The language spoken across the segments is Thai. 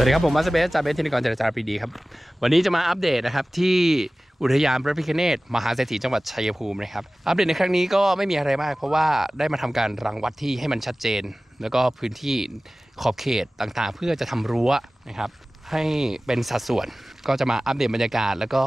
วัสดีครับ ผมมาสเบสจ่าเบสธินกรเจรจาปรีดีครับ วันนี้จะมาอัปเดตนะครับ ที่อุทยานพระพิคเนตมหาเศรษฐีจังหวัดชัยภูมินะครับ อัปเดตในครั้งนี้ก็ไม่มีอะไรมาก เพราะว่าได้มาทำการรังวัดที่ให้มันชัดเจน แล้วก็พื้นที่ขอบเขตต่างๆ เพื่อจะทำรั้วนะครับให้เป็นสัดส่วนก็จะมาอัปเดตบรรยากาศ แล้วก็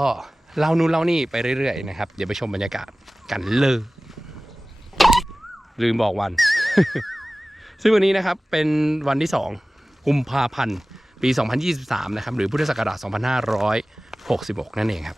เล่านู่นเล่านี่ไปเรื่อยๆนะครับเดี๋ยวไปชมบรรยากาศกันเลยลืมบอกวัน ซึ่งวันนี้นะครับเป็นวันที่2กุมภาพันธ์ ปี 2023 นะครับ หรือพุทธศักราช 2566 นั่นเองครับ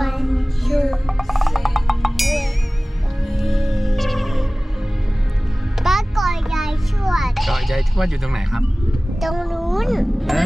One, two, three. ป้าก่อยยายชวดเกาะยายทวดอยู่ตรงไหนครับตรงนู้น อ่า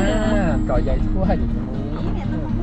เกาะยายทวดอยู่ตรงนี้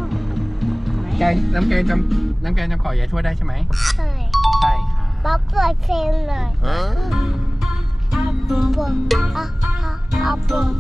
แกงน้ำแกงจำน้ำแกงจำเกาะยายทวดได้ใช่ไหมใช่ใช่ครับป้าเปิดเพลงเลยปุ๊บอะอะอะปุ๊บ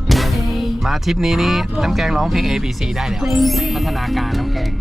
มาทริปนี้นี่น้ำแกงร้องเพลง A B C ได้แล้ว พัฒนาการน้ำแกง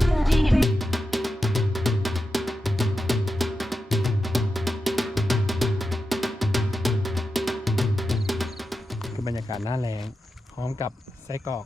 คือบรรยากาศหน้าแรงพร้อมกับไส้กรอก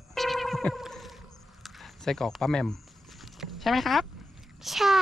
ไส้กรอกป้าแมม ใช่ไหมครับ ใช่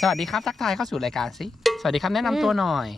สวัสดีครับทักทายเข้าสู่รายการสิสวัสดีครับแนะนำตัวหน่อย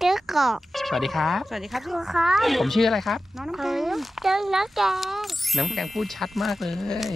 เจ๊กอกสวัสดีครับ สวัสดีครับครูครับผมชื่ออะไรครับ น้องน้ำขแกองงเจ้านักแกงน้ำแกงพูดชัดมากเลย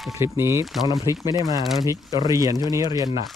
ในคลิปนี้น้องน้ำพริกไม่ได้มา น้องน้ำพริกเรียนช่วงนี้เรียนหนัก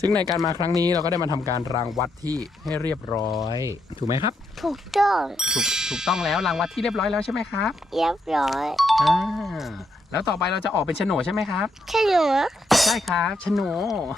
ซึ่งในการมาครั้งนี้เราก็ได้มาทำการรางวัดที่ให้เรียบร้อย ถูกไหมครับ ถูกต้องถูกถูกต้องแล้วรางวัดที่เรียบร้อยแล้วใช่ไหมครับเรียบร้อยอ่าแล้วต่อไปเราจะออกเป็นโฉนดใช่ไหมครับใช่หนูใช่ครับโฉนด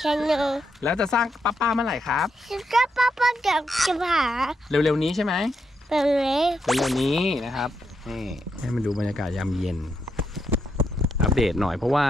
ใช่หนูแล้วจะสร้างป้าป้าเมื่อไหร่ครับฉันก็ป้าป้าจะจะหาเร็วๆนี้ใช่ไหมแบบนี้เร็วๆนี้นะครับนี่ให้มันดูบรรยากาศยามเย็น อัปเดตหน่อยเพราะว่า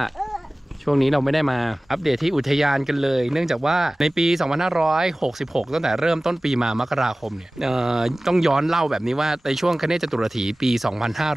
ช่วงนี้เราไม่ได้มาอัปเดตที่อุทยานกันเลย เนื่องจากว่าในปี 2566 ตั้งแต่เริ่มต้นปีมามกราคมเนี่ยต้องย้อนเล่าแบบนี้ว่าในช่วงคเนจตุรถีปี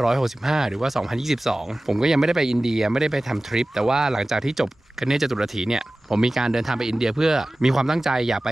2565 หรือว่า 2022 ผมก็ยังไม่ได้ไปอินเดียไม่ได้ไปทำทริป แต่ว่าหลังจากที่จบคเนจตุรถีเนี่ยผมมีการเดินทางไปอินเดียเพื่อมีความตั้งใจอยากไป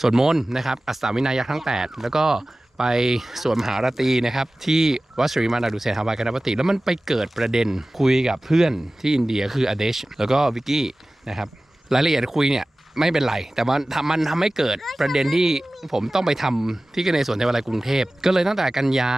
สวดมนต์นะครับอัสสาวินายักษ์ทั้ง 8 แล้วก็ ไปสวดมหาราตรีนะครับ ที่วัดสุริมานาดุเซนทาวายกนปติ แล้วมันไปเกิดประเด็นคุยกับเพื่อนที่อินเดียคืออเดชแล้วก็วิกกี้นะครับรายละเอียดคุยเนี่ยไม่เป็นไร แต่มันทำมันทำให้เกิดประเด็นที่ผมต้องไปทำที่กในสวนเทวาลัยกรุงเทพ ก็เลยตั้งแต่กันยา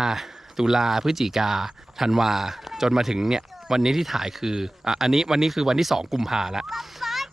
ตุลาพฤศจิกาธันวา จนมาถึงเนี่ยวันนี้ที่ถ่ายคืออะอันนี้วันนี้คือวันที่ 2 กุมภาละ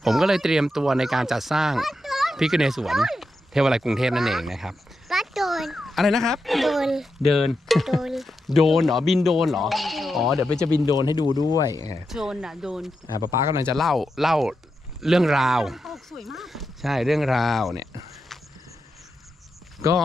ผมก็เลยเตรียมตัวในการจัดสร้างพิกเนสวนเทวาลัยกรุงเทพนั่นเองนะครับ โดน อะไรนะครับ โดน เดิน โดน โดนเหรอ บินโดนเหรอ อ๋อ เดี๋ยวไปจะบินโดนให้ดูด้วยเออโจนอะโดนอ่าป๊าป๊ากำลังจะเล่าเล่าเรื่องราว โอ้สวยมาก ใช่เรื่องราวเนี่ย ก็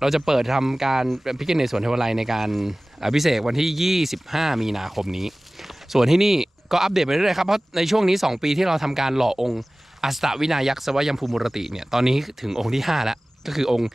เราจะเปิดทำการพิกเนสวนเทวาลัยในการอภิเษกวันที่ 25 มีนาคมนี้ ส่วนที่นี่ก็อัปเดตไปเรื่อยๆครับ เพราะในช่วงนี้ 2 ปีที่เราทำการหล่อองค์ อัสตวินายักษ์สวยัมพูมุรติเนี่ย ตอนนี้ถึงองค์ที่ 5 แล้ว ก็คือองค์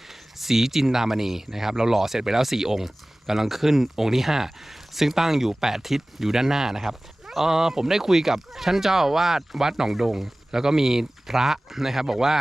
ศรีจินดามณีนะครับเราหล่อเสร็จไปแล้ว 4 องค์กำลังขึ้นองค์ที่ 5 ซึ่งตั้งอยู่ 8 ทิศอยู่ด้านหน้านะครับเออผมได้คุยกับท่านเจ้าวาดวัดหนองดง แล้วก็มีพระนะครับบอกว่า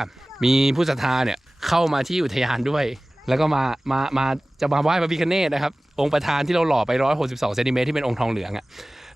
มีผู้ศรัทธาเนี่ยเข้ามาที่อุทยานด้วย แล้วก็มามามาจะมาไหว้พระพิฆเนศนะครับองค์ประธานที่เราหล่อไป162เซนติเมตรที่เป็นองค์ทองเหลืองอะ่ะ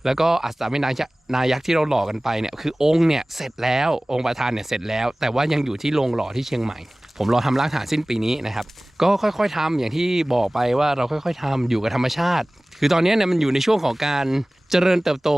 แล้วก็อัศวินายักนายักษ์ที่เราหล่อกันไปเนี่ยคือองค์เนี่ยเสร็จแล้วองค์ประธานเนี่ยเสร็จแล้ว แต่ว่ายังอยู่ที่โรงหล่อที่เชียงใหม่ ผมรอทำรากฐานสิ้นปีนี้นะครับ ก็ค่อยๆทำอย่างที่บอกไปว่าเราค่อยๆทำอยู่กับธรรมชาติ คือตอนนี้เนี่ยมันอยู่ในช่วงของการเจริญเติบโต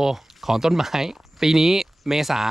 ของต้นไม้ ปีนี้เมษา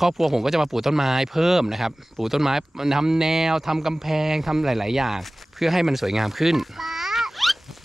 ครอบครัวผมก็จะมาปลูกต้นไม้เพิ่มนะครับ ปลูกต้นไม้มันทำแนวทำกำแพงทำหลาย ๆ อย่าง เพื่อให้มันสวยงามขึ้น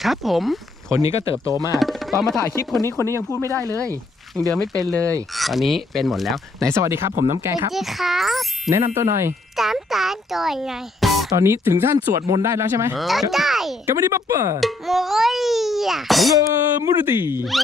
ครับผมคนนี้ก็เติบโตมาก ตอนมาถ่ายคลิปคนนี้คนนี้ยังพูดไม่ได้เลย ยังเดินไม่เป็นเลย ตอนนี้เป็นหมดแล้ว ไหนสวัสดีครับ ผมน้ำแกงสควัรับสดีครับ แนะนำตัวหน่อย ตามตาตัวไง ตอนนี้ถึงท่านสวดมนต์ได้แล้วใช่ไหมเจ้าได้ก็ไม่ได้บัปเปอร์โมยอะเออมุรติโม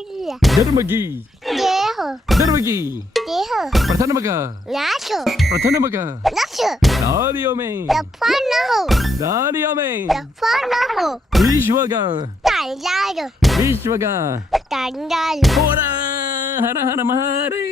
ยอะเดรมกีเจ้าเหรอเดรมกีเจ้าเหรอประธานมกาน้าเถอะประธานมกาน้าเถอะดาริโอเมเดี๋ยวพ่อน้าเหรอดาริโอเมเดี๋ยวพ่อน้าเหรอวิชวกาตันได้เลยวิชวกาตันได้เลยโฮราฮาราฮารามาฮารี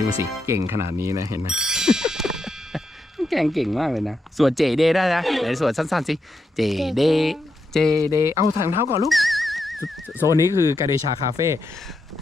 ดูสิเก่งขนาดนี้นะเห็นไหม แกงเก่งมากเลยนะส่วนเจเดได้นะไหนส่วนสั้นๆสิ เจเด เจเด เอาถังเท้าก่อนลูก โซนนี้คือกาเดชาคาเฟ่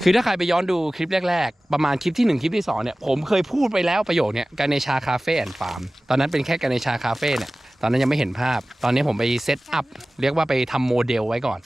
คือถ้าใครไปย้อนดูคลิปแรก ๆ ประมาณคลิปที่ 1 คลิปที่ 2 เนี่ย ผมเคยพูดไปแล้วประโยคเนี่ยกาเนชาคาเฟ่แอนด์ฟาร์ม ตอนนั้นเป็นแค่กาเนชาคาเฟ่เนี่ย ตอนนั้นยังไม่เห็นภาพ ตอนนี้ผมไปเซตอัพเรียกว่าไปทำโมเดลไว้ก่อน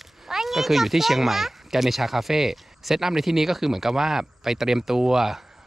ก็คืออยู่ที่เชียงใหม่กาเนชาคาเฟ่ เซตอัพในที่นี้ก็คือเหมือนกับว่าไปเตรียมตัว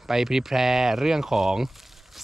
ไปพรีแพร์เรื่องของ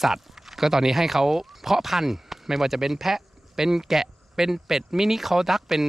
สัตว์ ก็ตอนนี้ให้เขาเพาะพันธุ์ไม่ว่าจะเป็นแพะเป็นแกะเป็นเป็ดมินิคอดักเป็น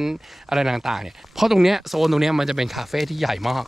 อะไรต่างๆเนี่ยเพราะตรงเนี้ยโซนตรงเนี้ยมันจะเป็นคาเฟ่ที่ใหญ่มาก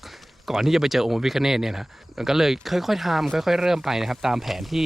ก่อนที่จะไปเจอองค์พิคเนตเนี่ยนะมันก็เลยค่อยๆทำค่อย ๆ เริ่มไปนะครับ ตามแผนที่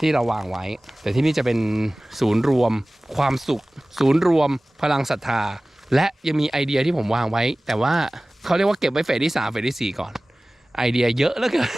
ที่เราวางไว้ แต่ที่นี่จะเป็นศูนย์รวม ความสุข ศูนย์รวม พลังศรัทธา และยังมีไอเดียที่ผมวางไว้ แต่ว่าเขาเรียกว่าเก็บไว้เฟสที่สามเฟสที่สี่ก่อน ไอเดียเยอะเหลือเกิน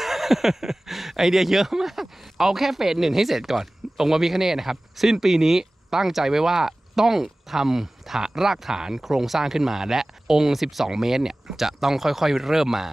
ไอเดียเยอะมาก เอาแค่เฟสหนึ่งให้เสร็จก่อน องค์พระพิคเนตนะครับ สิ้นปีนี้ตั้งใจไว้ว่าต้องทำฐานรากฐานโครงสร้างขึ้นมา และองค์ 12 เมตรเนี่ยจะต้องค่อยๆเริ่มมา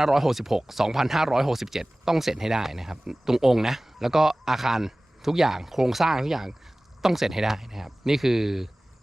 2566 2567 ต้องเสร็จให้ได้นะครับ ตรงองค์นะ แล้วก็อาคารทุกอย่างโครงสร้างทุกอย่างต้องเสร็จให้ได้นะครับ นี่คือ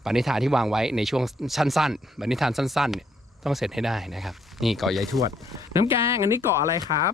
ปณิธานที่วางไว้ในช่วงสั้นๆปณิธานสั้นๆเนี่ย ต้องเสร็จให้ได้นะครับ นี่เกาะยายทวด น้ำแกงอันนี้เกาะอะไรครับ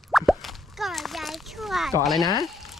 ก่อยายช่วยเกาะอะไรนะ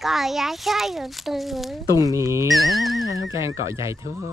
ก่อยายช่วยอยู่ตรงนู้นตรงนี้อ่าน้ำแกงเกาะใหญ่ทว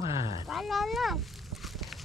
ดบ้านนั้นน่ะ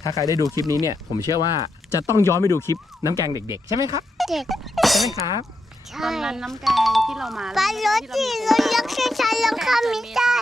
ถ้าใครได้ดูคลิปนี้เนี่ย ผมเชื่อว่าจะต้องย้อนไปดูคลิปน้ำแกงเด็กๆ ใช่ไหมครับเด็กใช่ไหมครับใช่ตอนนั้นน้ำแกงที่เรามาบ้านรถที่รถยักษ์ใช้ใช้รองเท้าไม่ได้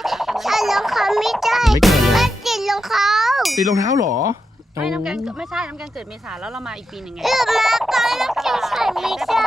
ใช้รองเท้าไม่ได้ไม่เกินเลยมันติดรองเท้าตีรองเท้าเหรอ ไม่น้ำแกงไม่ใช่น้ำแกงเกิดเมษาแล้วเรามาอีกปีหนึ่งไงเออมาก่อนแล้วแกใส่ไม่ได้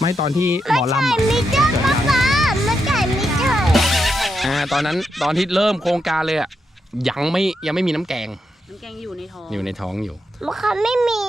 ไม่ตอนที่หมอลำใส่อะไม่ได้ป้าป้ามันใส่ไม่ได้อ่าตอนนั้นตอนที่เริ่มโครงการเลยอะยังไม่ยังไม่มีน้ำแกง น้ำแกงอยู่ในท้องอยู่ในท้องอยู่มันเขาไม่มี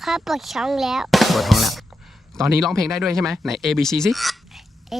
เขาปวดช่องแล้วปวดท้องแล้ว ตอนนี้ร้องเพลงได้ด้วยใช่ไหมไหน A B C สิ A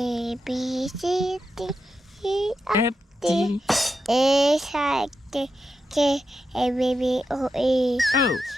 B C D E F G A ใช่ K K A B B O A เอ้า C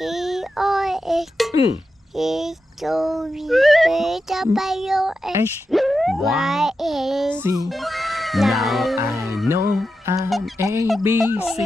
O X อืม E O V B W X H Y Y A C Now I know I'm A B C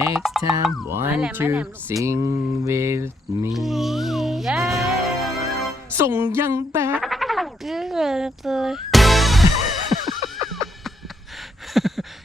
Next time want to sing with me เย้ส่งยังแบด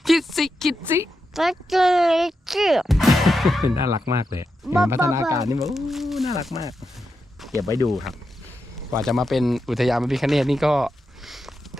คิดสิ คิดสิ ปัจจุบันน่ารักมากเลยเห็นบ๊ะพัฒนาการบ๊ะนี่แบบโอ้น่ารักมาก เก็บไว้ดูครับ กว่าจะมาเป็นอุทยานพระพิคเนตนี่ก็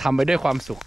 ทำไปด้วยความสุข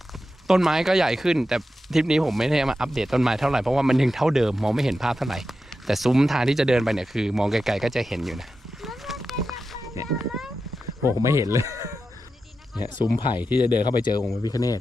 ต้นไม้ก็ใหญ่ขึ้น แต่ทริปนี้ผมไม่ได้มาอัปเดตต้นไม้เท่าไหร่เพราะว่ามันยังเท่าเดิมมองไม่เห็นภาพเท่าไหร่แต่ซุ้มทางที่จะเดินไปเนี่ยคือ มองไกลๆก็จะเห็นอยู่นะเนี่ยโอ้โหไม่เห็นเลย เนี่ยซุ้มไผ่ที่จะเดินเข้าไปเจอองค์พระพิคเนต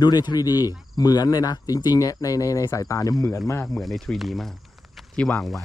ดูใน 3D เหมือนเลยนะ จริงๆเนี่ยในในในสายตาเนี่ยเหมือนมากเหมือนใน 3D มาก ที่วางไว้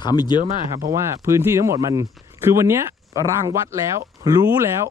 ทำอีกเยอะมากครับ เพราะว่าพื้นที่ทั้งหมดมัน คือวันเนี้ยรางวัดแล้ว รู้แล้ว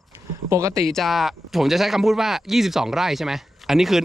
ปกติจะผมจะใช้คำพูดว่า 22 ไร่ใช่ไหมอันนี้คือ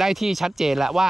ได้ที่ชัดเจนแล้วว่า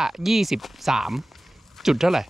23 จุดเท่าไหร่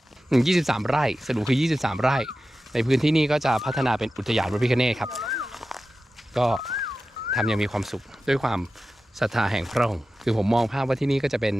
23 ไร่สรุปคือ 23 ไร่ ในพื้นที่นี้ก็จะพัฒนาเป็นอุทยานพระพิฆเนศครับ ก็ทำอย่างมีความสุขด้วยความ ศรัทธาแห่งพระองค์คือผมมองภาพว่าที่นี่ก็จะเป็น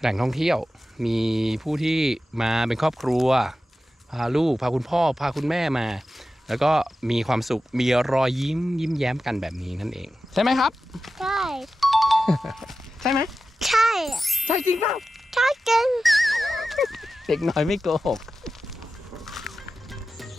แหล่งท่องเที่ยว มีผู้ที่มาเป็นครอบครัว พาลูก พาคุณพ่อ พาคุณแม่มา แล้วก็มีความสุข มีรอยยิ้มยิ้มแย้มกันแบบนี้นั่นเอง ใช่ไหมครับ ใช่ ใช่ไหม ใช่ ใช่จริงเปล่าใช่จริง เด็กน้อยไม่โกหก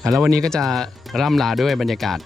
อะแล้ววันนี้ก็จะร่ำลาด้วยบรรยากาศ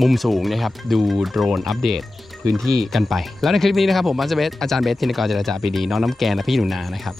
มุมสูงนะครับ ดูโดรนอัปเดต พื้นที่กันไป แล้วในคลิปนี้นะครับผมอาจารย์เบสอาจารย์เบสธินกรเจรจาปีดีน้องน้ำแกนและพี่หนูนานะครับ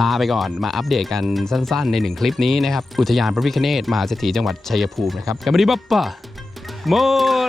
ลาไปก่อนมาอัปเดตกันสั้นๆ ในหนึ่งคลิปนี้นะครับ อุทยานพระพิคเนศมหาเศรษฐีจังหวัดชัยภูมินะครับกันไปดีบัปปะโม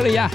ริยา